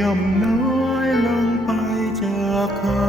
ย่อมน้อยลงไปจากเขา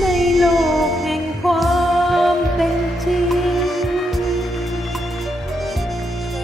ในโลกแห่งความเป็นจริง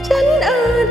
ฉันอาจ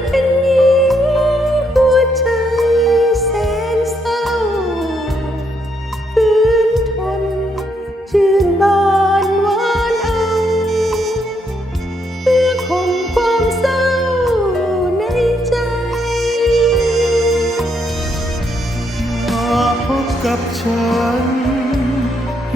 กับฉัน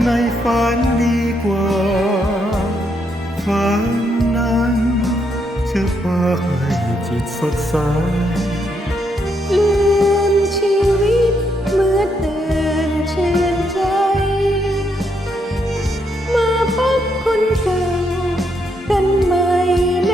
ในฝันดีกว่า ฝันนั้นจะพาให้จิตสดใสลืมชีวิตเมื่อตื่นชื่นใจ มาพบคนเก่ากันใหม่ใน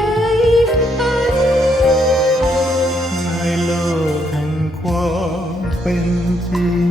ฝัน ในโลกแห่งความเป็นจริง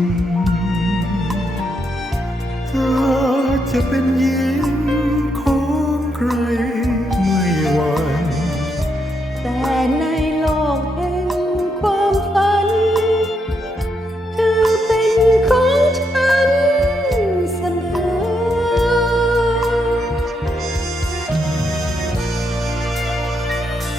จะเป็นหญิงของใคร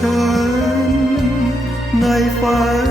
ฉัน ในฝัน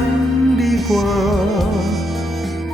ดีกว่า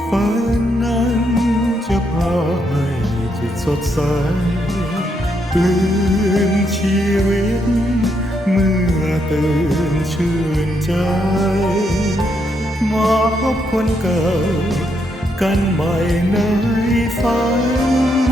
ฝันนั้นจะพาให้จิตสดใสลืมชีวิต เมื่อตื่นชื่นใจ มาพบคนเก่ากันใหม่ในฝัน